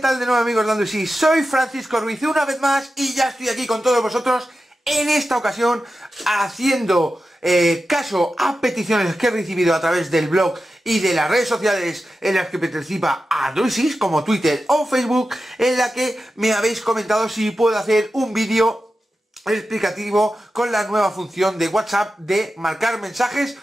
de nuevo amigos dando sí? Soy Francisco Ruiz una vez más y ya estoy aquí con todos vosotros en esta ocasión haciendo eh, caso a peticiones que he recibido a través del blog y de las redes sociales en las que participa Androisis como Twitter o Facebook en la que me habéis comentado si puedo hacer un vídeo explicativo con la nueva función de WhatsApp de marcar mensajes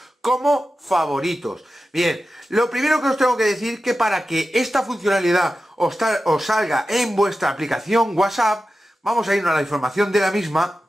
como favoritos. Bien, lo primero que os tengo que decir que para que esta funcionalidad os, salga en vuestra aplicación WhatsApp, vamos a ir a la información de la misma.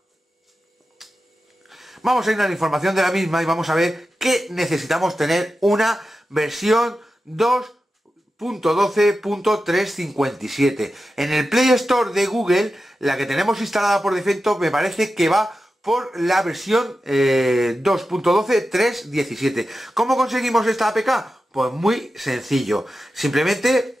Vamos a ir a la información de la misma y vamos a ver que necesitamos tener una versión 2.12.357. En el Play Store de Google, la que tenemos instalada por defecto me parece que va por la versión 2.12.3.17. Eh, ¿Cómo conseguimos esta APK? Pues muy sencillo. Simplemente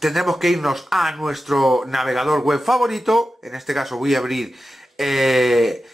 tendremos que irnos a nuestro navegador web favorito. En este caso voy a abrir eh,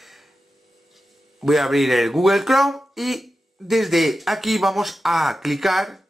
voy a abrir el Google Chrome y desde aquí vamos a clicar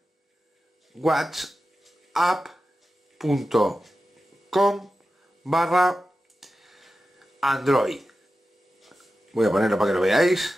whatsapp.com barra Android. Voy a ponerlo para que lo veáis.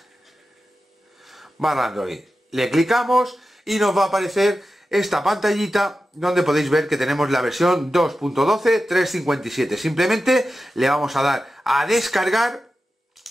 Barra Android. Le clicamos y nos va a aparecer esta pantallita donde podéis ver que tenemos la versión 2.12.357. Simplemente le vamos a dar a descargar,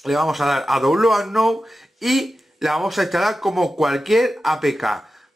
le vamos a dar a download now y la vamos a instalar como cualquier APK.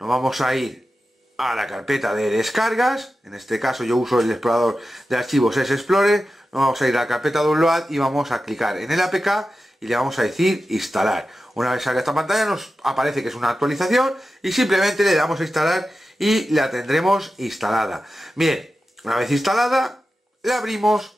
Nos vamos a ir a la carpeta de descargas, en este caso yo uso el explorador de archivos S Explorer, nos vamos a ir a la carpeta download y vamos a clicar en el APK y le vamos a decir instalar. Una vez salga esta pantalla nos aparece que es una actualización y simplemente le damos a instalar y la tendremos instalada. Bien, una vez instalada, la abrimos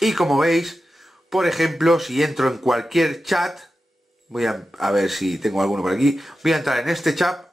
y como veis, por ejemplo, si entro en cualquier chat, voy a, ver si tengo alguno por aquí, voy a entrar en este chat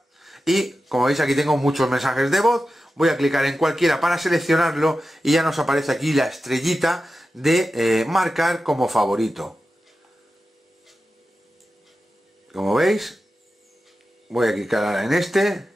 y como veis aquí tengo muchos mensajes de voz, voy a clicar en cualquiera para seleccionarlo y ya nos aparece aquí la estrellita de eh, marcar como favorito. Como veis, voy a clicar en este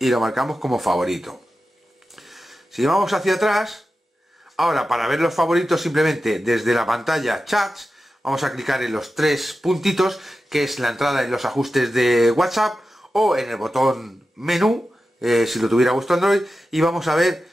y lo marcamos como favorito. Si vamos hacia atrás, ahora para ver los favoritos simplemente desde la pantalla chats, vamos a clicar en los tres puntitos, que es la entrada en los ajustes de WhatsApp, o en el botón menú, eh, si lo tuviera vuestro Android, y vamos a ver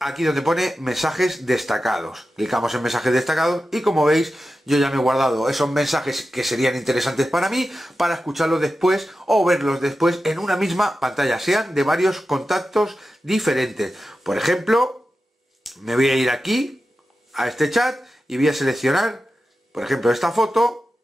aquí donde pone mensajes destacados. Clicamos en mensajes destacados y como veis yo ya me he guardado esos mensajes que serían interesantes para mí para escucharlos después o verlos después en una misma pantalla, sean de varios contactos diferentes. Por ejemplo, me voy a ir aquí a este chat y voy a seleccionar, por ejemplo, esta foto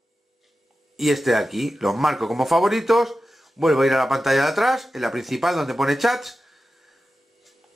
y este de aquí. Los marco como favoritos, vuelvo a ir a la pantalla de atrás, en la principal donde pone chats,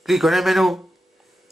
clico en el menú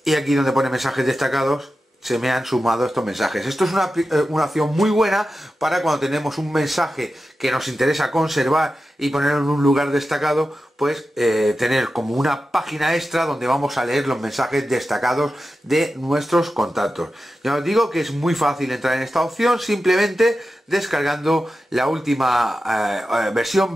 y aquí donde pone mensajes destacados se me han sumado estos mensajes. Esto es una, eh, una, opción muy buena para cuando tenemos un mensaje que nos interesa conservar y ponerlo en un lugar destacado, pues eh, tener como una página extra donde vamos a leer los mensajes destacados de nuestros contactos. Ya os digo que es muy fácil entrar en esta opción simplemente descargando la última eh, versión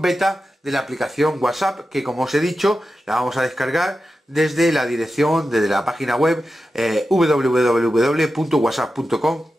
beta de la aplicación WhatsApp, que como os he dicho, la vamos a descargar desde la dirección, desde la página web eh,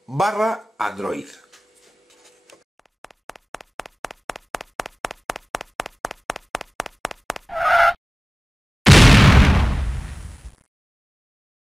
barra Android.